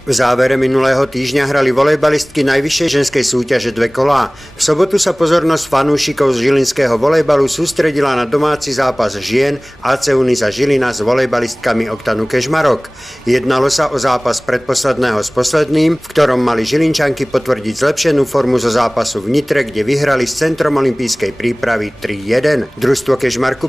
V závere minulého týždňa hrali volejbalistky najvyššej ženskej súťaže dve kolá. V sobotu sa pozornosť fanúšikov z žilinského volejbalu sústredila na domáci zápas žien AC Unisa Žilina s volejbalistkami Oktanu Kežmarok. Jednalo sa o zápas predposledného s posledným, v ktorom mali Žilinčanky potvrdiť zlepšenú formu zo zápasu v Nitre, kde vyhrali s Centrom olympijskej prípravy 3-1. Družstvo Kežmarku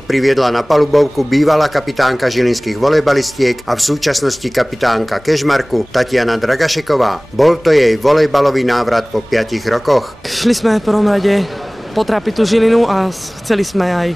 priviedla na palubovku bývalá kapitánka žilinských volejbalistiek a v súčasnosti kapitánka Kežmarku Tatiana Diana Dragašeková. Bol to jej volejbalový návrat po 5 rokoch. Šli sme v prvom rade potrápiť tú Žilinu a chceli sme aj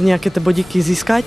nejaké tie bodíky získať,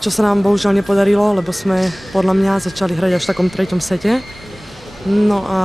čo sa nám bohužiaľ nepodarilo, lebo sme podľa mňa začali hrať až v takom treťom sete. No a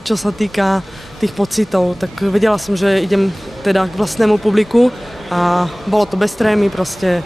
čo sa týka tých pocitov, tak vedela som, že idem teda k vlastnému publiku a bolo to bez trémy, proste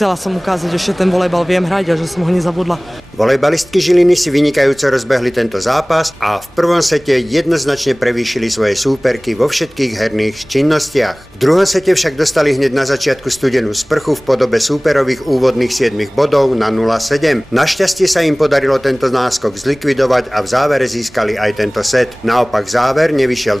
chcela som ukázať, že ten volejbal viem hrať a že som ho nezabudla. Volejbalistky Žiliny si vynikajúco rozbehli tento zápas a v prvom sete jednoznačne prevýšili svoje súperky vo všetkých herných činnostiach. V druhom sete však dostali hneď na začiatku studenú sprchu v podobe súperových úvodných 7 bodov na 0-7. Našťastie sa im podarilo tento náskok zlikvidovať a v závere získali aj tento set. Naopak záver nevyšiel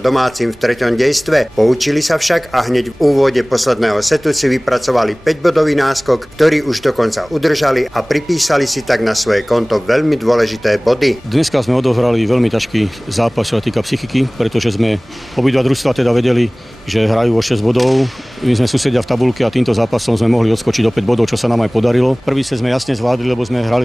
domácim v treťom dejstve. Poučili sa však a hneď v úvode posledného setu si vypracovali 5-bodový náskok, ktorý už dokonca udržali a pripísali si tak na svoje konto veľmi dôležité body. Dneska sme odohrali veľmi ťažký zápas, čo sa týka psychiky, pretože sme obidva družstva teda vedeli, že hrajú o 6 bodov. My sme susedia v tabulke a týmto zápasom sme mohli odskočiť o 5 bodov, čo sa nám aj podarilo. Prvý set sme jasne zvládli, lebo sme hrali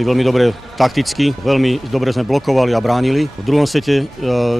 veľmi dobre takticky, veľmi dobre sme blokovali a bránili. V druhom sete e,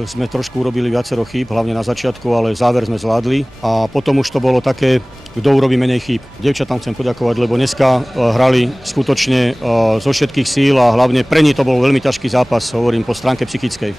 sme trošku urobili viacero chýb, hlavne na začiatku, ale záver sme zvládli a potom už to bolo také kto urobí menej chýb. Devčatám chcem poďakovať, lebo dneska e, hrali skutočne e, zo všetkých síl a hlavne pre nich to bol veľmi ťažký zápas, hovorím po stránke psychickej.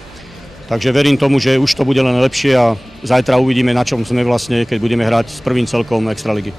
Takže verím tomu, že už to bude len lepšie a zajtra uvidíme, na čom sme vlastne, keď budeme hrať s prvým celkom Extraligy.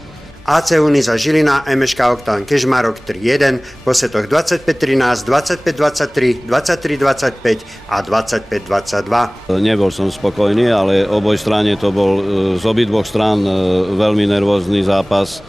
AC Uniza Žilina, MŠK Oktán Kežmarok 3-1 po setoch 25-13, 25-23, 23-25 a 25-22. Nebol som spokojný, ale oboj strane to bol e, z obidvoch strán e, veľmi nervózny zápas e,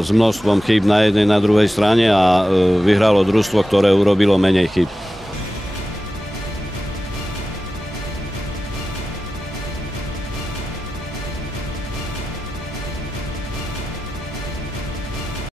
s množstvom chýb na jednej na druhej strane a vyhralo družstvo, ktoré urobilo menej chýb.